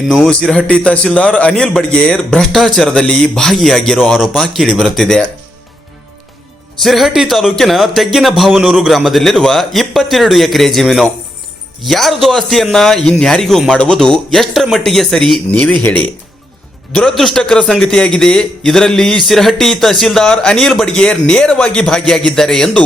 ಇನ್ನು ಸಿರಹಟ್ಟಿ ತಹಸೀಲ್ದಾರ್ ಅನಿಲ್ ಬಡ್ಗೇರ್ ಭ್ರಷ್ಟಾಚಾರದಲ್ಲಿ ಭಾಗಿಯಾಗಿರೋ ಆರೋಪ ಕೇಳಿಬರುತ್ತಿದೆ. ಸಿರಹಟ್ಟಿ ತಾಲೂಕಿನ ತೆಗ್ಗಿನ ಭಾವನೂರು ಗ್ರಾಮದಲ್ಲಿರುವ ಇಪ್ಪತ್ತೆರಡು ಎಕರೆ ಜಮೀನು. ಯಾರದು ಆಸ್ತಿಯನ್ನ ಇನ್ಯಾರಿಗೂ ಮಾಡುವುದು ಎಷ್ಟರ ಮಟ್ಟಿಗೆ ಸರಿ ನೀವೇ ಹೇಳಿ. ದುರದೃಷ್ಟಕರ ಸಂಗತಿಯಾಗಿದೆ. ಇದರಲ್ಲಿ ಸಿರಹಟ್ಟಿ ತಹಸೀಲ್ದಾರ್ ಅನಿಲ್ ಬಡ್ಗೇರ್ ನೇರವಾಗಿ ಭಾಗಿಯಾಗಿದ್ದಾರೆ ಎಂದು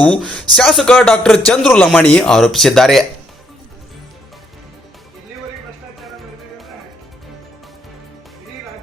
ಶಾಸಕ ಡಾಕ್ಟರ್ ಚಂದ್ರು ಲಮಾಣಿ ಆರೋಪಿಸಿದ್ದಾರೆ.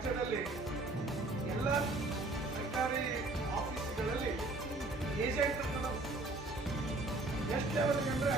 ರಾಜ್ಯದಲ್ಲಿ ಎಲ್ಲ ಸರ್ಕಾರಿ ಆಫೀಸ್ಗಳಲ್ಲಿ ಏಜೆಂಟ್ ಎಷ್ಟು ಲೆವೆಲ್ಗೆ ಅಂದ್ರೆ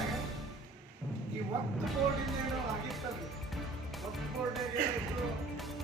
ಈ ಒತ್ತು ಬೋರ್ಡಿಂದ ಏನೋ ಆಗಿತ್ತಲ್ಲ ಒತ್ತು ಬೋರ್ಡಿಗೆ ಇದ್ರು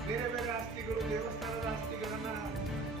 ಬೇರೆ ಬೇರೆ ಆಸ್ತಿಗಳು, ದೇವಸ್ಥಾನದ ಆಸ್ತಿಗಳನ್ನ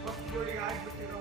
ಒತ್ತು ಬೋರ್ಡಿಗೆ ಹಾಕ್ಬಿಟ್ಟಿರೋ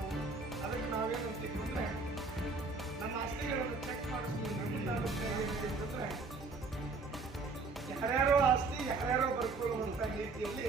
ಅದಕ್ಕೆ ನಾವೇನು ಅಂತೀವಿ ಅಂದ್ರೆ, ನಮ್ಮ ಆಸ್ತಿಗಳನ್ನು ಚೆಕ್ ಮಾಡಿಸ್ತೀವಿ. ನಮ್ಮ ತಾಲೂಕಿನಲ್ಲಿ ಏನಿದೆ ಯಾರ್ಯಾರೋ ಆಸ್ತಿ, ಯಾರ್ಯಾರೋ ಬರ್ಕೊಳ್ಳುವಂತ ರೀತಿಯಲ್ಲಿ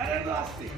ಯಾರ್ಯಾರ್ದೋ ಆಸ್ತಿ.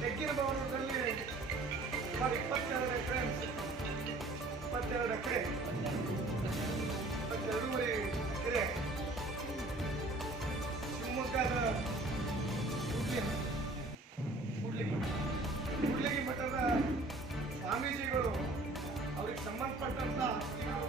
ತೆಗ್ಗಿನ ಭವನದಲ್ಲಿ ಸುಮಾರು ಇಪ್ಪತ್ತೆರಡು ಎಕರೆ ಇಪ್ಪತ್ತೆರಡು ಎಕರೆ ಇಪ್ಪತ್ತೆರಡೂವರೆ ಎಕರೆ ಶಿವಮೊಗ್ಗದ ಕೂಡ್ಲಿ ಕೂಡ್ಲಿಗಿ ಕೂಡ್ಲಿಗಿ ಮಠದ ಸ್ವಾಮೀಜಿಗಳು, ಅವ್ರಿಗೆ ಸಂಬಂಧಪಟ್ಟಂತ ಆಸ್ತಿಗಳು,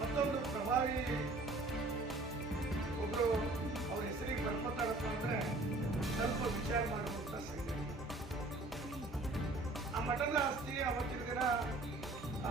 ಮತ್ತೊಂದು ಪ್ರಭಾವಿ ಅಂದ್ರೆ ಸ್ವಲ್ಪ ವಿಚಾರ ಮಾಡುವಂಥ ಸಂಗತಿ. ಆ ಮಠದ ಆಸ್ತಿ ಅವತ್ತಿನ ದಿನ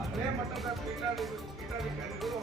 ಹಳೆ ಮಠದ ಪೀಠಾಧಿ, ಪೀಠಾಧಿಕಾರಿಗಳು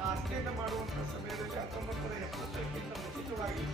ಆ ಆಸ್ತಿಯನ್ನು ಮಾಡುವಂಥ ಸಮಯದಲ್ಲಿ ಹತ್ತೊಂಬತ್ತು ನೂರ ಎಪ್ಪತ್ತಕ್ಕಿಂತ ಮುಂಚಿತವಾಗಿ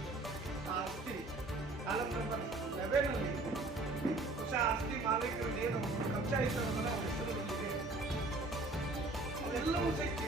ಆ ಆಸ್ತಿ, ಕಾಲಂ ನಂಬರ್ ಲೆವೆನಲ್ಲಿ ಹೊಸ ಆಸ್ತಿ ಮಾಲೀಕರದ್ದು ಏನು ಕಬ್ಜಾ ಅವ್ರ ಹೆಸರು ಬಂದಿದೆ. ಅವೆಲ್ಲವೂ ಸಿಕ್ಕಿತ್ತು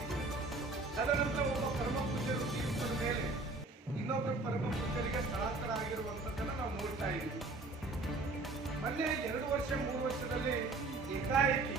ಮೊನ್ನೆ ಎರಡು ವರ್ಷ, ಮೂರು ವರ್ಷದಲ್ಲಿ ಏಕಾಏಕಿ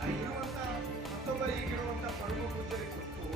ಅಲ್ಲಿರುವಂತಹ ಮತ್ತೊಬ್ಬ ಈಗಿರುವಂತ ಪರಮ ಪೂಜಾರಿ ಕುರಿತು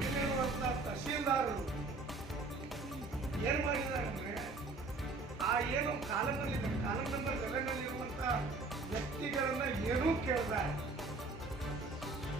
ಇಲ್ಲಿರುವಂಥ ತಹಶೀಲ್ದಾರರು ಏನ್ ಮಾಡಿದ್ದಾರೆ ಅಂದರೆ ಆ ಏನು ಕಾಲದಲ್ಲಿ ಕಾಲಂ ನಂಬರ್ ಲೆವೆನ್ ಇರುವಂತಹ ಇರುವಂತ ವ್ಯಕ್ತಿಗಳನ್ನ ಏನೂ ಕೇಳ್ದ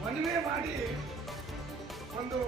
ಮನವಿ ಮಾಡಿ ಒಂದು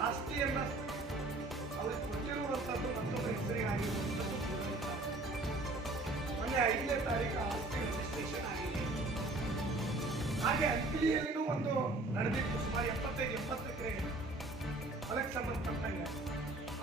ಆಸ್ತಿಯನ್ನ ಅವ್ರಿಗೆ ಕೊಟ್ಟಿರುವಂಥದ್ದು ಮತ್ತೊಬ್ಬ ಐದನೇ ತಾರೀಕು ಆಸ್ತಿ ರಿಜಿಸ್ಟ್ರೇಷನ್ ಆಗಿದೆ ಹಾಗೆ ಅಂಕಿಲಿಯಲ್ಲಿನೂ ಒಂದು ನಡೆದಿತ್ತು, ಸುಮಾರು ಎಪ್ಪತ್ತೈದು, ಎಪ್ಪತ್ತು ಎಕರೆ ಹೊಲಕ್ಕೆ ಸಂಬಂಧಪಟ್ಟಂಗೆ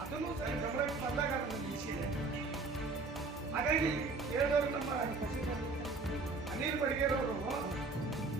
ಅದನ್ನು ಸರಿ ಗಮನಕ್ಕೆ ಬಂದಾಗ ಅದನ್ನು ನಿಲ್ಲಿಸಿದೆ ಹಾಗಾಗಿ ಹೇಳಿದವರು ನಮ್ಮ ಅನಿಲ್ ಬಡ್ಗೇರವರು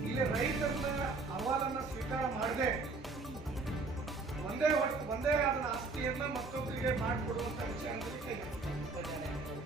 ಇಲ್ಲಿ ರೈತರನ್ನ ಅಹವಾಲನ್ನು ಸ್ವೀಕಾರ ಮಾಡದೆ ಒಂದೇ ಹೊಟ್ಟು ಒಂದೇ ಅದನ್ನ ಆಸ್ತಿಯನ್ನ ಮತ್ತೊಬ್ಬರಿಗೆ ಮಾಡಿಕೊಡುವಂತ ವಿಷಯ ಹಾಕಿದ್ದಾರೆ.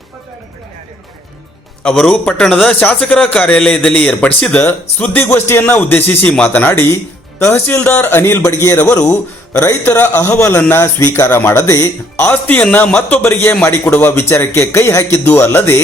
ಇಪ್ಪತ್ತೆರಡು ಎಕರೆ ಆಸ್ತಿಯನ್ನು. ಅವರು ಪಟ್ಟಣದ ಶಾಸಕರ ಕಾರ್ಯಾಲಯದಲ್ಲಿ ಏರ್ಪಡಿಸಿದ ಸುದ್ದಿಗೋಷ್ಠಿಯನ್ನ ಉದ್ದೇಶಿಸಿ ಮಾತನಾಡಿ, ತಹಸೀಲ್ದಾರ್ ಅನಿಲ್ ಬಡ್ಗೇರ್ ಅವರು ರೈತರ ಅಹವಾಲನ್ನ ಸ್ವೀಕಾರ ಮಾಡದೆ ಆಸ್ತಿಯನ್ನ ಮತ್ತೊಬ್ಬರಿಗೆ ಮಾಡಿಕೊಡುವ ವಿಚಾರಕ್ಕೆ ಕೈ ಹಾಕಿದ್ದು ಅಲ್ಲದೆ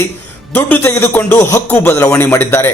ದುಡ್ಡು ತೆಗೆದುಕೊಂಡು ಹಕ್ಕು ಬದಲಾವಣೆ ಮಾಡಿದ್ದಾರೆ.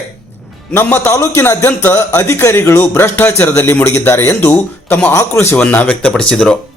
ನಮ್ಮ ತಾಲೂಕಿನಾದ್ಯಂತ ಅಧಿಕಾರಿಗಳು ಭ್ರಷ್ಟಾಚಾರದಲ್ಲಿ ಮುಳುಗಿದ್ದಾರೆ ಎಂದು ತಮ್ಮ ಆಕ್ರೋಶವನ್ನ ವ್ಯಕ್ತಪಡಿಸಿದರು.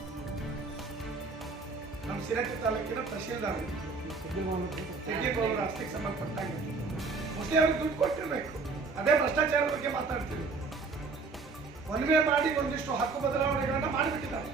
ಅವ್ರಿಗೆ ದುಡ್ಡು ಕೊಟ್ಟಿರ್ಬೇಕು. ಅದೇ ಭ್ರಷ್ಟಾಚಾರ ಬಗ್ಗೆ ಮಾತಾಡ್ತೀವಿ. ಒನ್ವೇ ಮಾಡಿ ಒಂದಿಷ್ಟು ಹಕ್ಕು ಬದಲಾವಣೆಗಳನ್ನ ಮಾಡಿಬಿಟ್ಟಿದ್ದಾರೆ.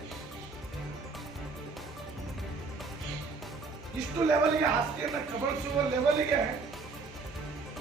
ಇಷ್ಟು ಲೆವೆಲ್ಗೆ ಆಸ್ತಿಯನ್ನ ಕಬಳಿಸುವ ಲೆವೆಲ್ಗೆ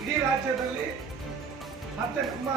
ಇಡೀ ರಾಜ್ಯದಲ್ಲಿ ಮತ್ತೆ ನಮ್ಮ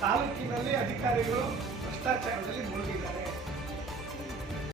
ತಾಲೂಕಿನಲ್ಲಿ ಅಧಿಕಾರಿಗಳು ಭ್ರಷ್ಟಾಚಾರದಲ್ಲಿ ಮುಳುಗಿದ್ದಾರೆ.